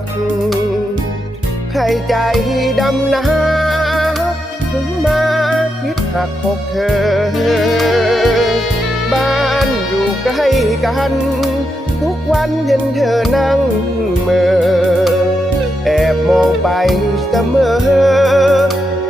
กให้ใจดำนาถึงมาคิดหักพกเธอ บ้านอยู่ใกล้กัน ทุกวันเย็นเธอนั่งเมื่อแอบมองไปเสมอ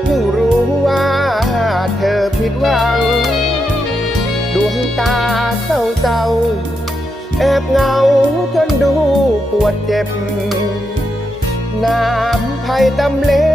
เพิ่งรู้ว่าเธอผิดหวัง แอบเหงาจนดูปวดเจ็บ น้ำไผ่ตำเล็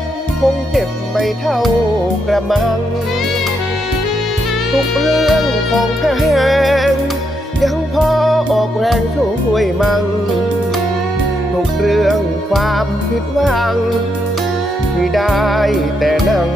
บ คงเจ็บไม่เท่ากระมัง ทุกเรื่องของแพงยังพอออกแรงช่วยมั่งทุกเรื่องความผิดหวัง ที่ได้แต่นั่ง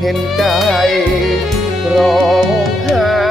เห็นใจร้องไห้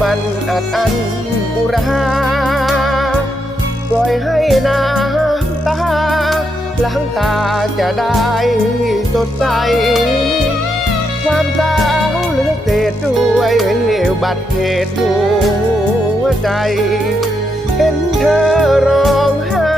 มันอัดอั้นอุรา ปล่อยให้น้ำตาล้างตาจะได้สดใส ความเศร้าเหลือเศษด้วยบัตรเหตุหัวใจ เห็นเธอร้องไห้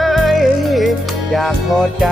อยากพอดใจ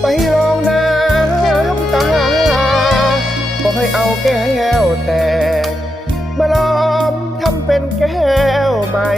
ไปลองน้ำตาก็ให้เอาแก้วแต่ มาล้อมทำเป็นแก้วใหม่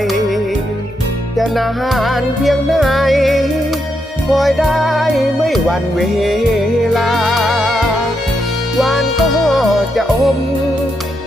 จะนานเพียงไหนคอยได้ไม่หวันเวลา หวานก็จะอม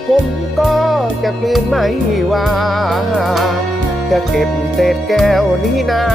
ผมก็จะกลืนไม่ว่า จะเก็บเศษแก้วนี้นะ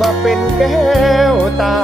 มาเป็นแก้วตา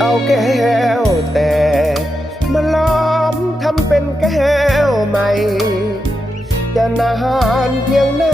เอาแก้วแต่มาล้อมทำเป็นแก้วใหม่ จะนานเพียงไหน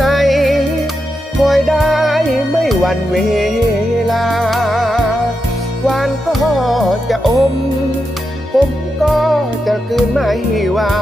คอยได้ไม่วันเวลา วานก็จะอม ผมก็จะคืนไม่ว่า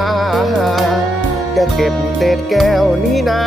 จะเก็บเศษแก้วนี้นะ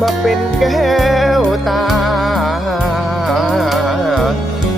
มาเป็นแก้วตา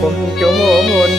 ผมจน